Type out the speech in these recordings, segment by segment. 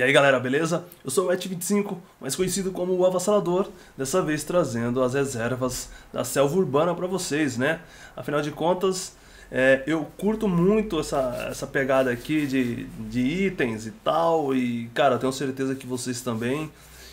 E aí galera, beleza? Eu sou o Et25, mais conhecido como o Avassalador, dessa vez trazendo as reservas da selva urbana para vocês, né? Afinal de contas, é, eu curto muito essa, essa pegada aqui de, de itens e tal, e cara, tenho certeza que vocês também.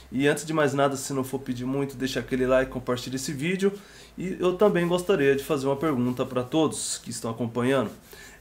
E antes de mais nada, se não for pedir muito, deixa aquele like, compartilhe esse vídeo. E eu também gostaria de fazer uma pergunta para todos que estão acompanhando.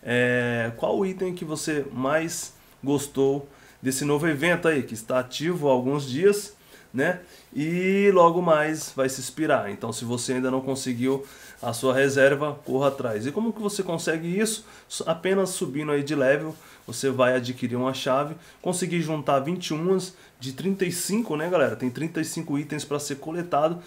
É, qual o item que você mais gostou desse novo evento aí, que está ativo há alguns dias, né? E logo mais vai se expirar. Então, se você ainda não conseguiu a sua reserva, corra atrás. E como que você consegue isso? Apenas subindo aí de level, você vai adquirir uma chave, conseguir juntar 21 de 35, né, galera? Tem 35 itens para ser coletado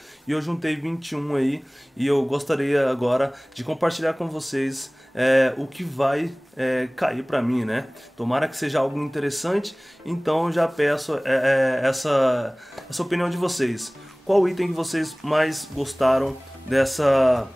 e eu juntei 21 aí e eu gostaria agora de compartilhar com vocês é, o que vai é, cair para mim, né? Tomara que seja algo interessante, então já peço é, é, essa, essa opinião de vocês. Qual item que vocês mais gostaram dessa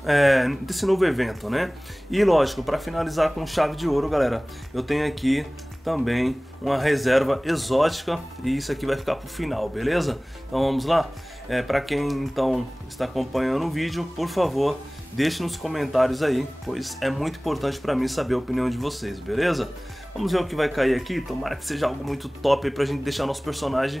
é, desse novo evento, né? E lógico, para finalizar com chave de ouro, galera, eu tenho aqui também uma reserva exótica e isso aqui vai ficar para o final, beleza? Então vamos lá. É, para quem então está acompanhando o vídeo, por favor, deixe nos comentários aí, pois é muito importante para mim saber a opinião de vocês, beleza? Vamos ver o que vai cair aqui, tomara que seja algo muito top aí pra gente deixar nosso personagem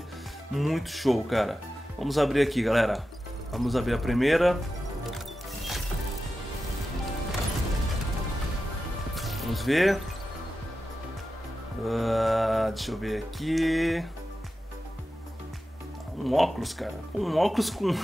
muito show, cara. Vamos abrir aqui, galera. Vamos abrir a primeira. Vamos ver. Uh, deixa eu ver aqui. Um óculos, cara. Um óculos com.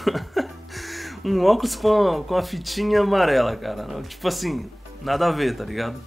um óculos com a, com a fitinha amarela, cara. Tipo assim, nada a ver, tá ligado?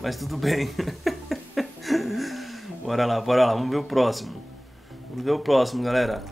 Mas tudo bem. bora lá, bora lá. Vamos ver o próximo. Vamos ver o próximo, galera.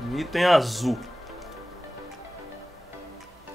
Um item azul.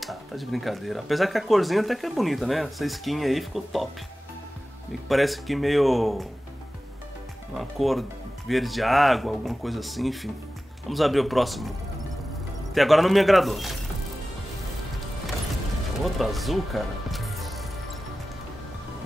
Ah, tá de brincadeira. Apesar que a corzinha até que é bonita, né? Essa skin aí ficou top. Parece que meio... Uma cor verde água, alguma coisa assim, enfim. Vamos abrir o próximo. Até agora não me agradou. Outro azul, cara.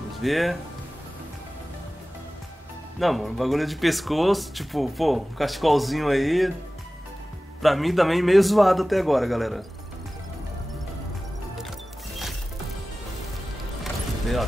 Vamos ver. Não, mano, bagulho de pescoço, tipo, pô, um cachecolzinho aí. Pra mim também meio zoado até agora, galera.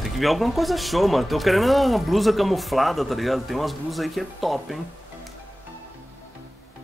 Tem que ver alguma coisa show, mano. Tô querendo uma blusa camuflada, tá ligado? Tem umas blusas aí que é top, hein?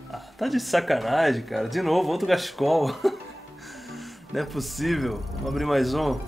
Ah, tá de sacanagem, cara. De novo, outro gachicol. Não é possível. Vamos abrir mais um.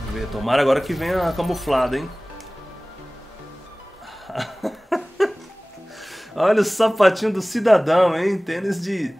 Vamos ver. Tomara agora que venha camuflada, hein? Olha o sapatinho do cidadão, hein? Tênis de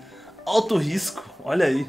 alto risco. Olha aí.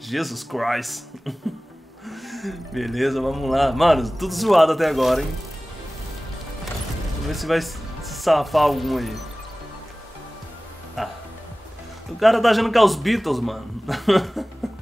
Jesus Christ. Beleza, vamos lá. Mano, tudo zoado até agora, hein? Vamos ver se vai se safar algum aí. Ah. O cara tá achando que é os Beatles, mano.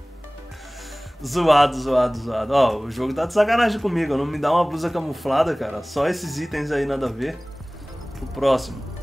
zoado, zoado, zoado. Ó, o jogo tá de sacanagem comigo. Não me dá uma blusa camuflada, cara. Só esses itens aí, nada a ver. O próximo.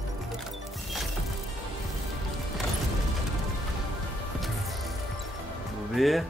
Ver.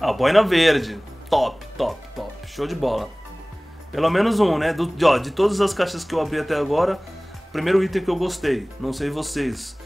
Ah, boina verde. Top, top, top. Show de bola. Pelo menos um, né? Do, de, ó, de todas as caixas que eu abri até agora, primeiro item que eu gostei. Não sei vocês.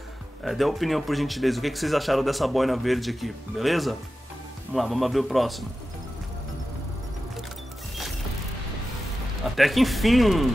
É, dê opinião por gentileza. O que, que vocês acharam dessa boina verde aqui, beleza? Vamos lá, vamos abrir o próximo. Até que enfim um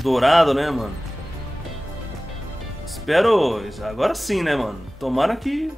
dourado, né, mano? Espero... Agora sim, né, mano? Tomara que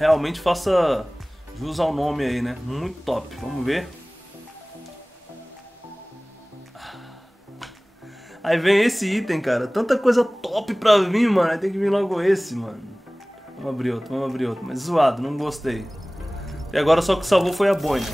realmente faça jus ao nome aí, né? Muito top. Vamos ver. Aí vem esse item, cara. Tanta coisa top pra mim, mano. Aí tem que vir logo esse, mano. Vamos abrir outro, vamos abrir outro. Mas zoado, não gostei. E agora só que salvou foi a boina.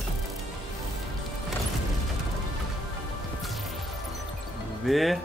Vamos ver.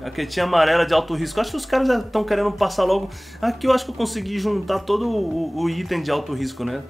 Jaquetinha amarela de alto risco. Acho que os caras já estão querendo passar logo. Aqui eu acho que eu consegui juntar todo o, o item de alto risco, né?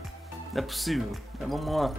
Não é possível. Mas vamos lá.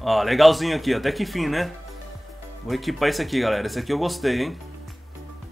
Ó, legalzinho aqui, até que fim, né? Vou equipar esse aqui, galera. Esse aqui eu gostei, hein?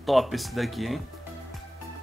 Top esse daqui, hein?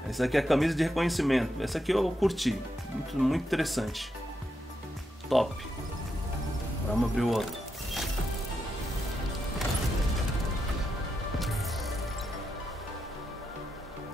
Esse aqui é a camisa de reconhecimento. Esse aqui eu curti. Muito, muito interessante. Top. Vamos abrir o outro.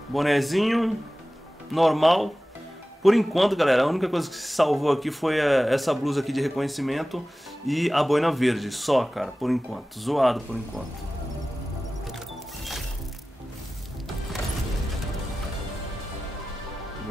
Bonezinho normal. Por enquanto, galera, a única coisa que se salvou aqui foi é, essa blusa aqui de reconhecimento e a boina verde. Só, cara, por enquanto. Zoado por enquanto.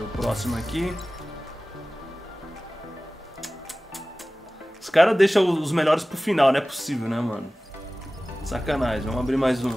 O próximo aqui. Os caras deixam os melhores pro final, não é possível, né, mano? Sacanagem, vamos abrir mais um.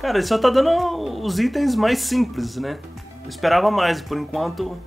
Cara, ele só tá dando os itens mais simples, né? Eu esperava mais, por enquanto,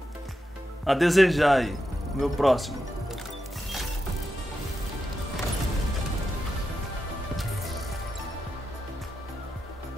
a desejar aí. O meu próximo.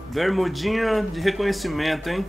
Bermudinha de reconhecimento, hein?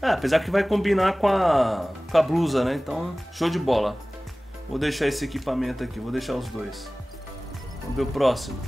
É, apesar que vai combinar com a, com a blusa, né? Então, show de bola. Vou deixar esse equipamento aqui, vou deixar os dois. Vamos ver o próximo.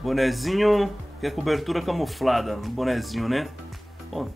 Bonezinho, que é cobertura camuflada, um bonezinho, né? Bom,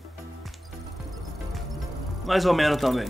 mais ou menos também.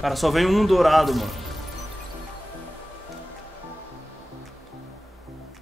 Cara, só vem um dourado, mano.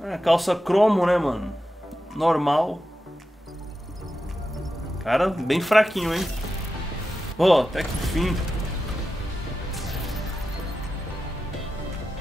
É, calça cromo, né, mano? Normal. Cara, bem fraquinho, hein? Pô, até que fim.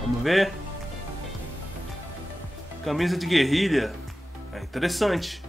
Vamos ver. Camisa de guerrilha. É interessante.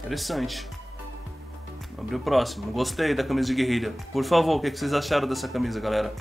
Interessante. Vamos abrir o próximo. Gostei da camisa de guerrilha. Por favor, o que vocês acharam dessa camisa, galera?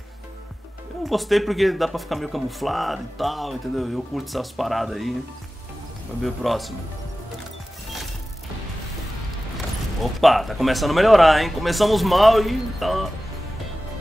Eu gostei porque dá pra ficar meio camuflado e tal, entendeu? Eu curto essas paradas aí. Vamos ver o próximo. Opa, tá começando a melhorar, hein? Começamos mal e tá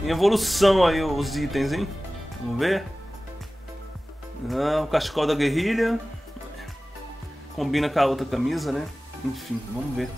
em evolução aí os itens, hein? Vamos ver. Ah, o cachecol da guerrilha. Combina com a outra camisa, né? Enfim, vamos ver.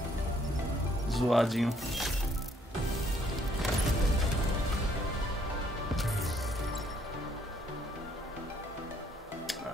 Zoadinho.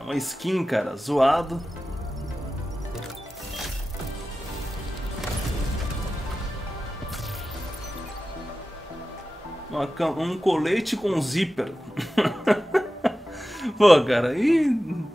Uma skin, cara. Zoado. um colete com zíper. Pô, cara, e.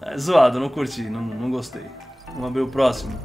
É zoado, não curti, não, não gostei. Vamos abrir o próximo.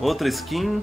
Outra skin.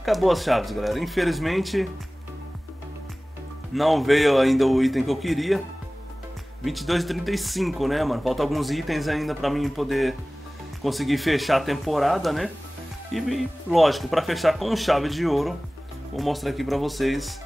Acabou as chaves, galera. Infelizmente, não veio ainda o item que eu queria. 22,35, né, mano? Falta alguns itens ainda pra mim poder conseguir fechar a temporada, né? E, lógico, para fechar com chave de ouro, vou mostrar aqui para vocês.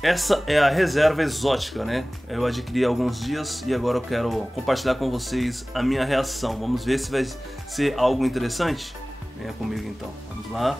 Essa é a reserva exótica, né? Eu adquiri há alguns dias e agora eu quero compartilhar com vocês a minha reação. Vamos ver se vai ser algo interessante? Venha comigo então. Vamos lá.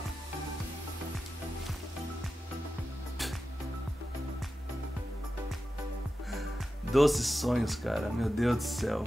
Doces sonhos, cara. Meu Deus do céu.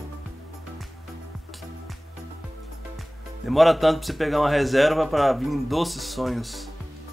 Demora tanto pra você pegar uma reserva para vir doces sonhos.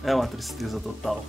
É uma tristeza total.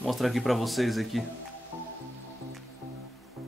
Vou mostrar aqui pra vocês aqui.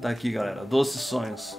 Tá aqui, galera. Doces sonhos.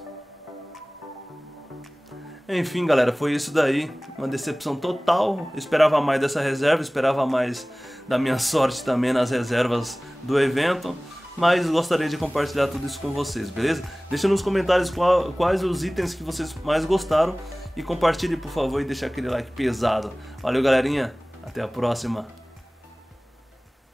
Enfim, galera, foi isso daí. Uma decepção total. esperava mais dessa reserva, esperava mais da minha sorte também nas reservas do evento mas gostaria de compartilhar tudo isso com vocês, beleza? Deixa nos comentários qual, quais os itens que vocês mais gostaram e compartilhe por favor e deixa aquele like pesado. Valeu galerinha, até a próxima.